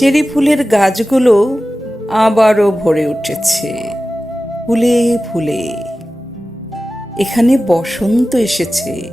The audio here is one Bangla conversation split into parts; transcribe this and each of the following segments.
চেরি ফুলের গাছগুলো আবারও ভরে উঠেছে। ফুলে ফুলে। এখানে বসন্ত এসেছে।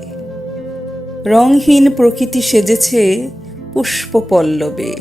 রংহীন প্রকৃতি সেজেছে পুষ্পপল্লবে।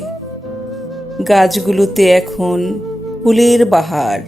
গাছগুলোতে এখন ফুলের বাহার।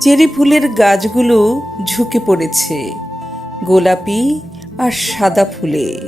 চেরি ফুলের গাছগুলো ঝুঁকে পড়েছে, গোলাপি আর সাদা ফুলে।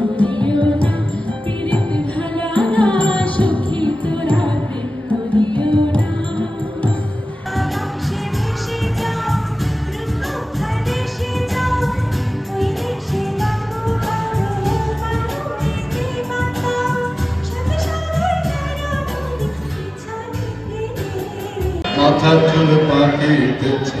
মাথার চুল পাকিতেছে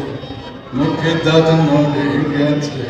মুখে দাঁত নড়ে গেছে।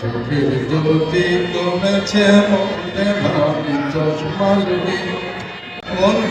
চোখের জ্যোতি কমেছে, মনে ভাবি চশমা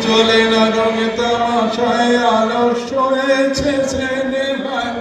চলে না রঙে তামাশায় আলস্য হয়েছে শ্রেণি ভাই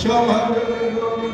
সবার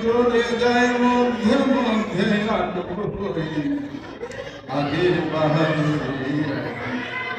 জ্বলে যায়, মধ্যে মধ্যে আটক আগের বাহাদুরি,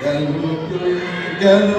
গেল গেল